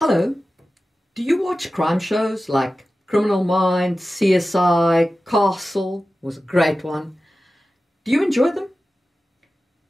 Hello. Do you watch crime shows like Criminal Minds, CSI, Castle was a great one. Do you enjoy them?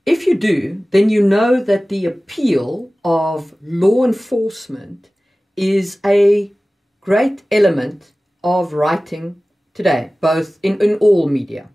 If you do, then you know that the appeal of law enforcement is a great element of writing today, both in, in all media,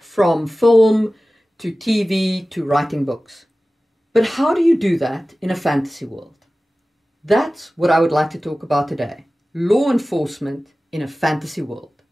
from film to TV to writing books. But how do you do that in a fantasy world? That's what I would like to talk about today law enforcement in a fantasy world.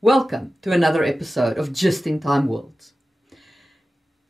Welcome to another episode of Just in Time Worlds.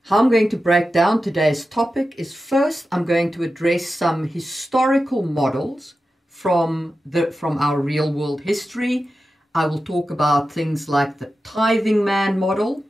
How I'm going to break down today's topic is first I'm going to address some historical models from the from our real world history. I will talk about things like the tithing man model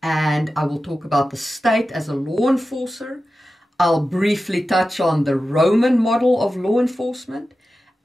and I will talk about the state as a law enforcer. I'll briefly touch on the Roman model of law enforcement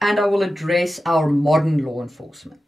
and I will address our modern law enforcement.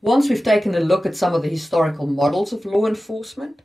Once we've taken a look at some of the historical models of law enforcement,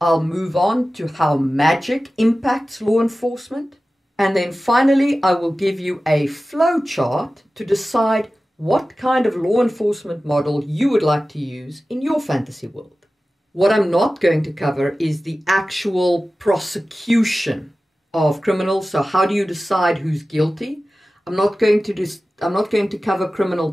I'll move on to how magic impacts law enforcement. And then finally, I will give you a flowchart to decide what kind of law enforcement model you would like to use in your fantasy world. What I'm not going to cover is the actual prosecution of criminals. So, how do you decide who's guilty? I'm not going to dis- I'm not going to cover criminal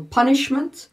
punishment,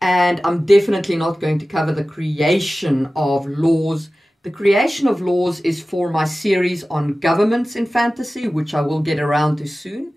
and I'm definitely not going to cover the creation of laws. The creation of laws is for my series on governments in fantasy, which I will get around to soon.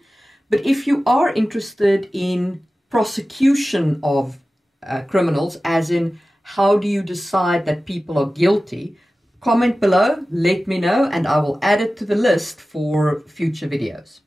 But if you are interested in prosecution of uh, criminals, as in how do you decide that people are guilty, comment below, let me know, and I will add it to the list for future videos.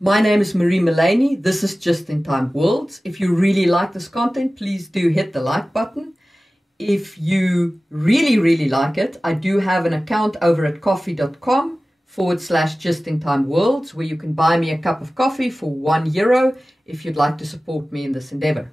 My name is Marie Mullany. This is Just in Time Worlds. If you really like this content, please do hit the like button. If you really, really like it, I do have an account over at ko-fi.com forward slash just in time worlds where you can buy me a cup of coffee for one euro if you'd like to support me in this endeavor.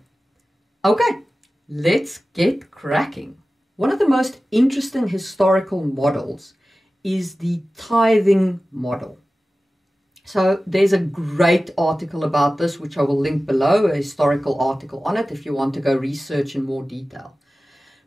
Okay, let's get cracking. One of the most interesting historical models is the tithing model. So there's a great article about this, which I will link below, a historical article on it if you want to go research in more detail.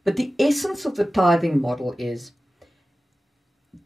But the essence of the tithing model is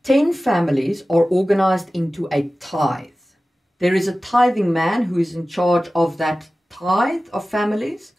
10 families are organized into a tithe. There is a tithing man who is in charge of that tithe of families,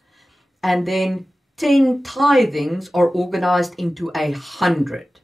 and then 10 tithings are organized into a hundred.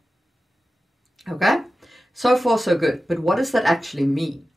Okay? So far, so good. But what does that actually mean?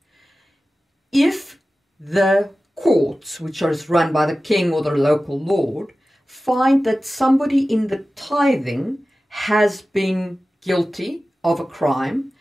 if the courts, which are run by the king or the local lord, find that somebody in the tithing has been guilty of a crime,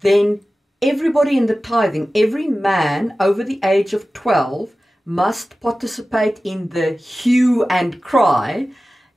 then everybody in the tithing, every man over the age of 12, must participate in the hue and cry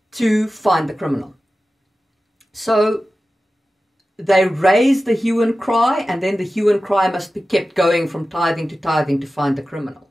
to find the criminal. So they raise the hue and cry, and then the hue and cry must be kept going from tithing to tithing to find the criminal.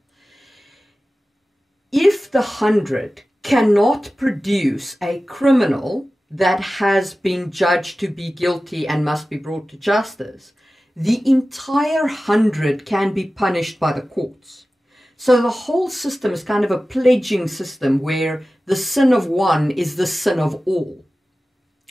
If the hundred cannot produce a criminal that has been judged to be guilty and must be brought to justice, the entire hundred can be punished by the courts. So the whole system is kind of a pledging system where the sin of one is the sin of all,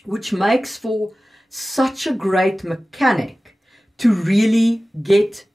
which makes for such a great mechanic to really get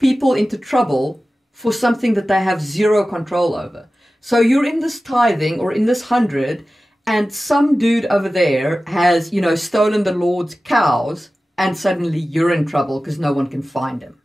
people into trouble for something that they have zero control over. So you're in this tithing or in this hundred, and some dude over there has, you know, stolen the Lord's cows, and suddenly you're in trouble because no one can find him.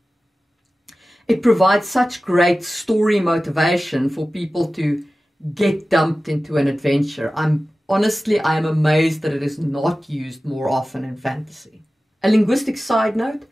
It provides such great story motivation for people to get dumped into an adventure. I'm honestly, I am amazed that it is not used more often in fantasy. A linguistic side note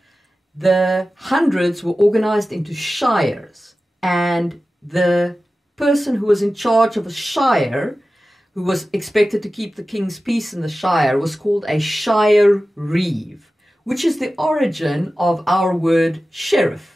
the hundreds were organized into shires, and the person who was in charge of a shire, who was expected to keep the king's peace in the shire, was called a shire reeve, which is the origin of our word sheriff.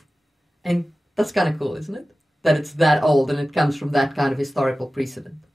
And that's kind of cool, isn't it? That it's that old and it comes from that kind of historical precedent.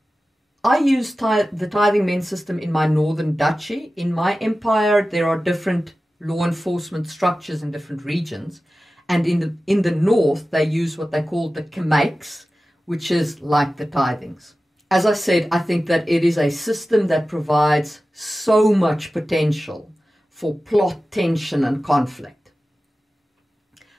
I use the tithing men system in my northern duchy. In my empire, there are different law enforcement structures in different regions. And in the, in the north, they use what they call the camakes, which is like the tithings. As I said, I think that it is a system that provides so much potential for plot tension and conflict.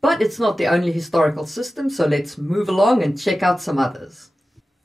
But it's not the only historical system, so let's move along and check out some others.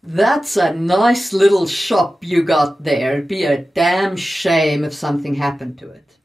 That's a nice little shop you got there. It'd be a damn shame if something happened to it.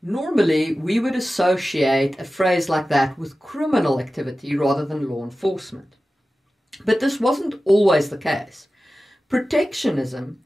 Normally, we would associate a phrase like that with criminal activity rather than law enforcement. But this wasn't always the case. Protectionism,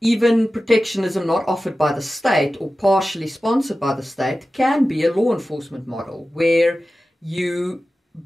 even protectionism not offered by the state or partially sponsored by the state, can be a law enforcement model where you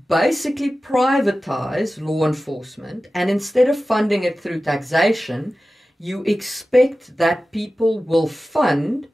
basically privatize law enforcement and instead of funding it through taxation, you expect that people will fund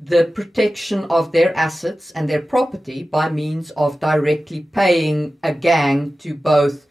the protection of their assets and their property by means of directly paying a gang to both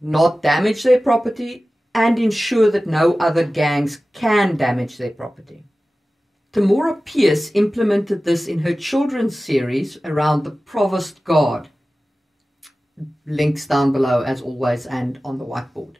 not damage their property and ensure that no other gangs can damage their property. Tamora Pierce implemented this in her children's series around the Provost Guard. Links down below, as always, and on the whiteboard,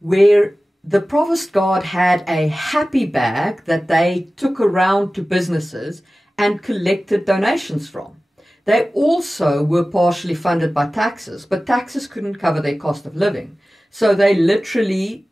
where the Provost Guard had a happy bag that they took around to businesses and collected donations from. They also were partially funded by taxes, but taxes couldn't cover their cost of living. So they literally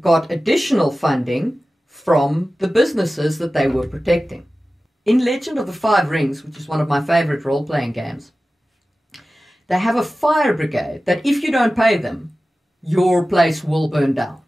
got additional funding from the businesses that they were protecting. In Legend of the Five Rings, which is one of my favorite role playing games, they have a fire brigade that if you don't pay them, your place will burn down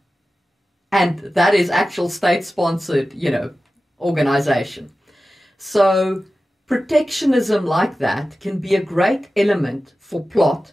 and that is actual state sponsored, you know, organization. So protectionism like that can be a great element for plot,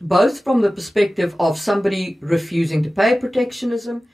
both from the perspective of somebody refusing to pay protectionism,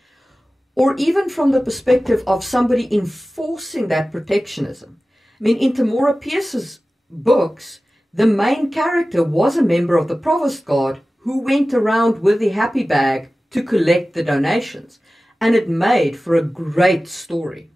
or even from the perspective of somebody enforcing that protectionism. I mean, in Tamora Pierce's books, the main character was a member of the Provost Guard who went around with the happy bag to collect the donations and it made for a great story.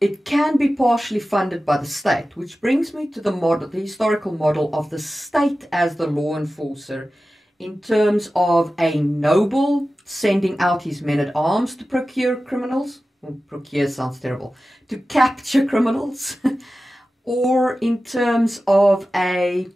It can be partially funded by the state, which brings me to the model, the historical model of the state as the law enforcer in terms of a noble sending out his men at arms to procure criminals. Procure sounds terrible. To capture criminals. or in terms of a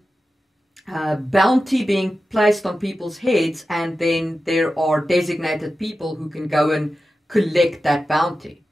uh, bounty being placed on people's heads, and then there are designated people who can go and collect that bounty.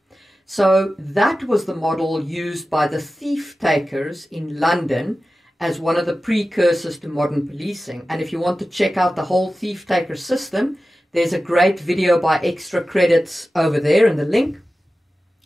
So that was the model used by the thief takers in London as one of the precursors to modern policing. And if you want to check out the whole thief taker system, there's a great video by Extra Credits over there in the link,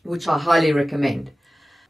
which I highly recommend.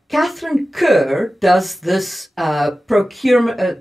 Katharine Kerr does this uh, procurement. Uh,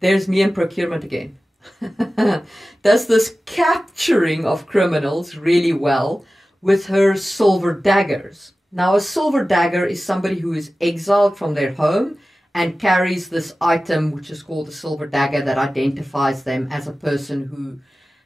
there's me in procurement again. Does this capturing of criminals really well with her silver daggers. Now, a silver dagger is somebody who is exiled from their home and carries this item, which is called a silver dagger, that identifies them as a person who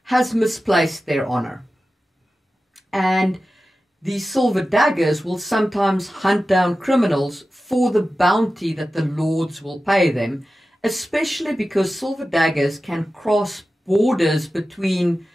has misplaced their honor. And these silver daggers will sometimes hunt down criminals for the bounty that the lords will pay them especially because silver daggers can cross borders between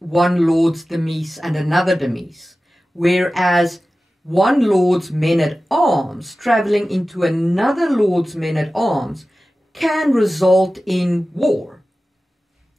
one lord's demise and another demise, whereas one lord's men at arms traveling into another lord's men at arms can result in war.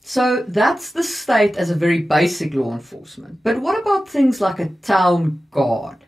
So that's the state as a very basic law enforcement. But what about things like a town guard?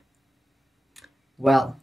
Well,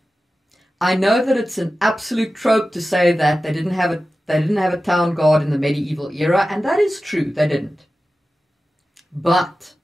I know that it's an absolute trope to say that they didn't have a they didn't have a town guard in the medieval era, and that is true, they didn't. But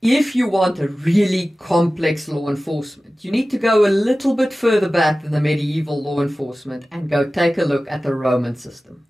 if you want a really complex law enforcement, you need to go a little bit further back than the medieval law enforcement and go take a look at the Roman system.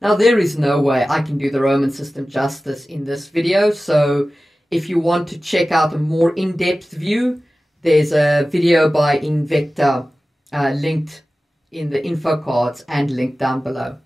Now, there is no way I can do the Roman system justice in this video, so if you want to check out a more in-depth view, there's a video by Invicta uh, linked in the info cards and linked down below.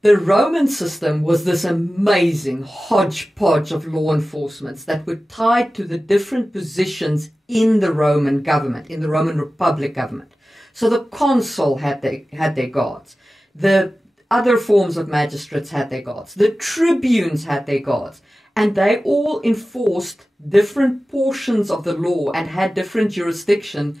The Roman system was this amazing hodgepodge of law enforcements that were tied to the different positions in the Roman government, in the Roman Republic government. So the consul had their, had their gods. The other forms of magistrates had their gods. The tribunes had their gods. And they all enforced different portions of the law and had different jurisdiction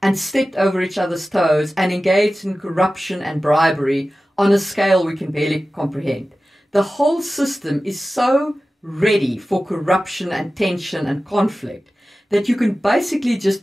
and stepped over each other's toes and engaged in corruption and bribery on a scale we can barely comprehend. The whole system is so ready for corruption and tension and conflict that you can basically just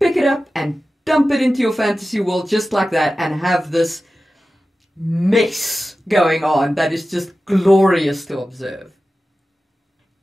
pick it up and dump it into your fantasy world just like that and have this mess going on that is just glorious to observe.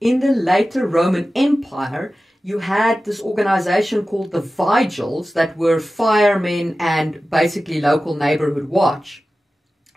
In the later Roman Empire, you had this organization called the Vigiles that were firemen and basically local neighborhood watch.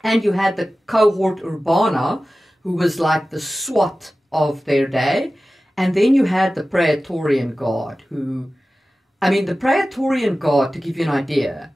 And you had the cohort urbana, who was like the SWAT of their day. And then you had the Praetorian Guard, who, I mean, the Praetorian Guard, to give you an idea,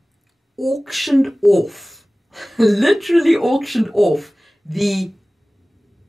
auctioned off, literally auctioned off the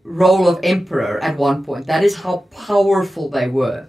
role of emperor at one point. That is how powerful they were.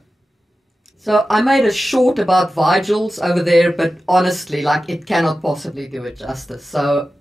So I made a short about Vigils over there, but honestly, like it cannot possibly do it justice. So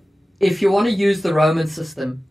if you want to use the Roman system,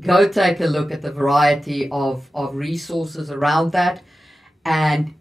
go take a look at the variety of, of resources around that. And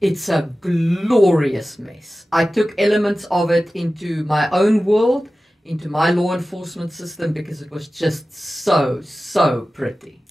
it's a glorious mess. I took elements of it into my own world, into my law enforcement system, because it was just so, so pretty.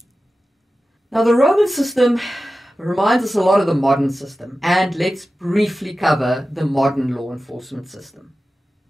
Now, the Roman system reminds us a lot of the modern system, and let's briefly cover the modern law enforcement system.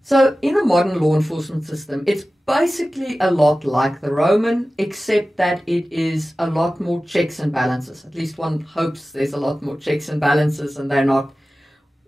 So, in a modern law enforcement system, it's basically a lot like the Roman, except that it is a lot more checks and balances. At least one hopes there's a lot more checks and balances and they're not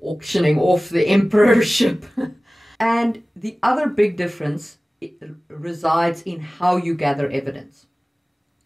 auctioning off the emperorship. and the other big difference resides in how you gather evidence.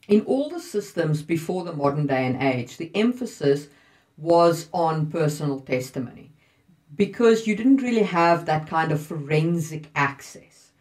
In all the systems before the modern day and age, the emphasis was on personal testimony because you didn't really have that kind of forensic access.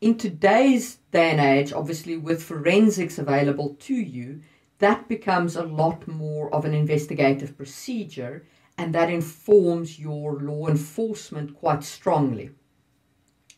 In today's day and age, obviously, with forensics available to you, that becomes a lot more of an investigative procedure and that informs your law enforcement quite strongly.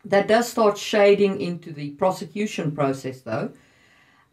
That does start shading into the prosecution process, though,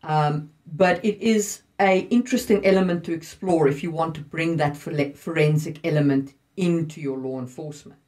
um, but it is a interesting element to explore if you want to bring that forensic element into your law enforcement.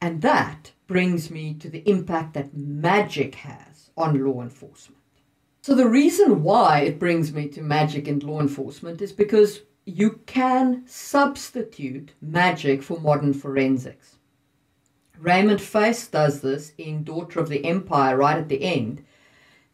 And that brings me to the impact that magic has on law enforcement. So, the reason why it brings me to magic and law enforcement is because you can substitute magic for modern forensics. Raymond Feist does this in Daughter of the Empire right at the end,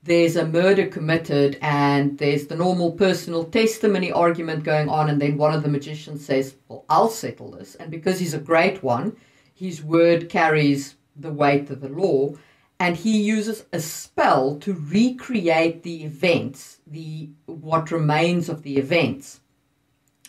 there's a murder committed and there's the normal personal testimony argument going on and then one of the magicians says well i'll settle this. And because he's a great one his word carries the weight of the law and he uses a spell to recreate the events the what remains of the events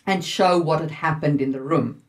and show what had happened in the room.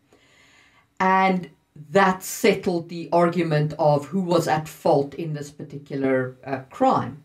And that settled the argument of who was at fault in this particular uh, crime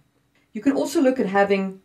you can also look at having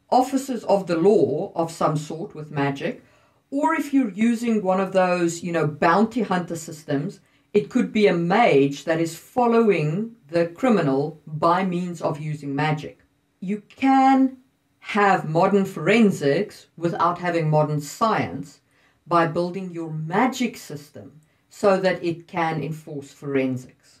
officers of the law of some sort with magic, or if you're using one of those, you know, bounty hunter systems, it could be a mage that is following the criminal by means of using magic. You can have modern forensics without having modern science by building your magic system so that it can enforce forensics.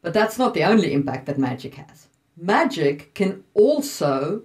But that's not the only impact that magic has magic can also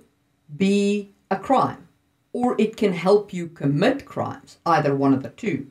be a crime or it can help you commit crimes, either one of the two.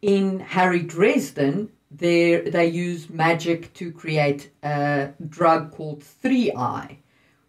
In Harry Dresden, they use magic to create a drug called ThreeEye,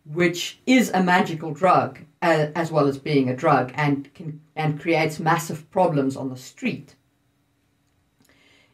which is a magical drug as well as being a drug and, can, and creates massive problems on the street.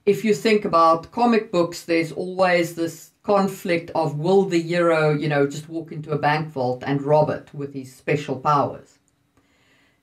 If you think about comic books, there's always this conflict of will the hero, you know, just walk into a bank vault and rob it with his special powers.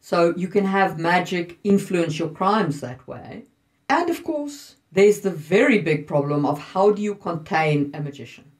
So you can have magic influence your crimes that way. And of course, there's the very big problem of how do you contain a magician?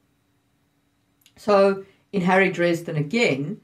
So in Harry Dresden again,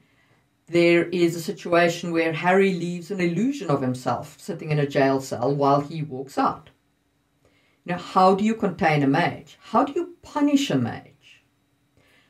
there is a situation where Harry leaves an illusion of himself sitting in a jail cell while he walks out. Know, how do you contain a mage? How do you punish a mage?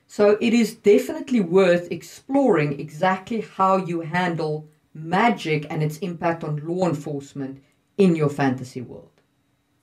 So it is definitely worth exploring exactly how you handle magic and its impact on law enforcement in your fantasy world.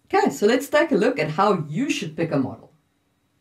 Okay, so let's take a look at how you should pick a model.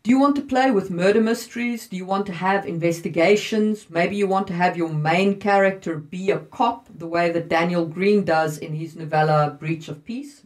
Do you want to play with murder mysteries? Do you want to have investigations? Maybe you want to have your main character be a cop, the way that Daniel Greene does in his novella Breach of Peace.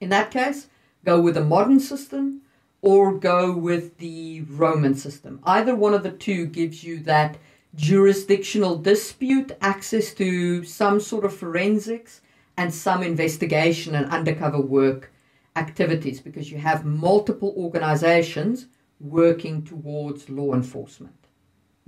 In that case, go with a modern system or go with the Roman system. Either one of the two gives you that jurisdictional dispute, access to some sort of forensics, and some investigation and undercover work activities because you have multiple organizations working towards law enforcement.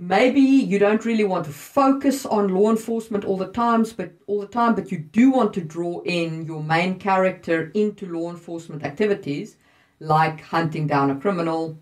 Maybe you don't really want to focus on law enforcement all the times, but all the time, but you do want to draw in your main character into law enforcement activities like hunting down a criminal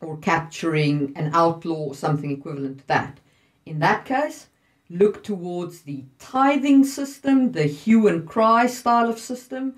or capturing an outlaw or something equivalent to that. In that case, look towards the tithing system, the hue and cry style of system,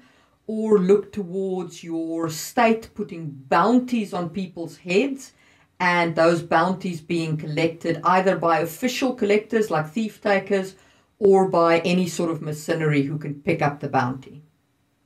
or look towards your state putting bounties on people's heads and those bounties being collected either by official collectors like thief takers or by any sort of mercenary who can pick up the bounty.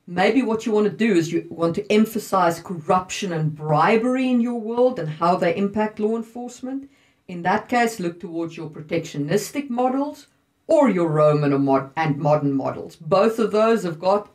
Maybe what you want to do is you want to emphasize corruption and bribery in your world and how they impact law enforcement. In that case, look towards your protectionistic models or your Roman and modern models. Both of those have got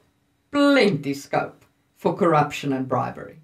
plenty scope for corruption and bribery.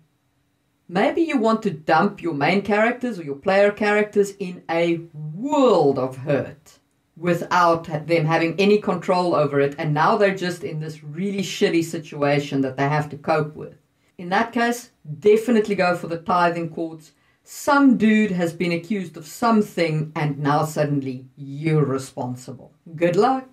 Maybe you want to dump your main characters or your player characters in a world of hurt without them having any control over it, and now they're just in this really shitty situation that they have to cope with. In that case, definitely go for the tithing courts. Some dude has been accused of something, and now suddenly you're responsible. Good luck.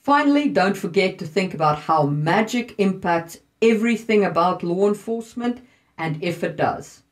Finally, don't forget to think about how magic impacts everything about law enforcement and if it does.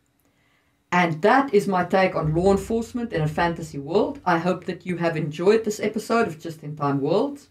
And that is my take on law enforcement in a fantasy world. I hope that you have enjoyed this episode of Just in Time Worlds.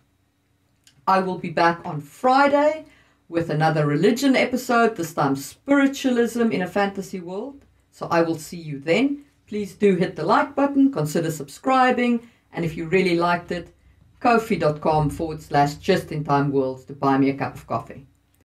I will be back on Friday with another religion episode, this time spiritualism in a fantasy world. So I will see you then. Please do hit the like button, consider subscribing, and if you really liked it, ko-fi.com forward slash just in time worlds to buy me a cup of coffee.